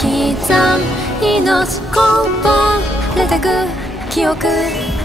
刻みのスコーパーれてく記憶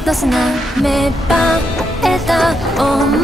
の砂芽生えた。思い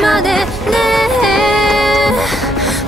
までね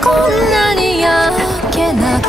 こんなにやけなく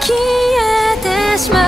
消えてしま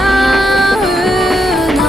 うの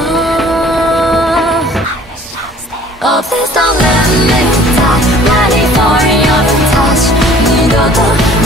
Obsessed on the m i n u t e ready for your touch 二度と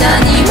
何も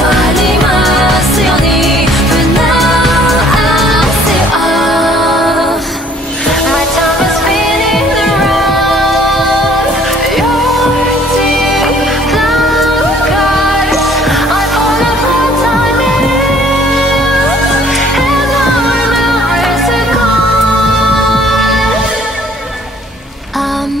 甘い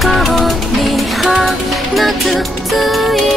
顔に放つつい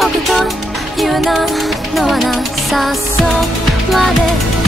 おくという名のはなさそう。まで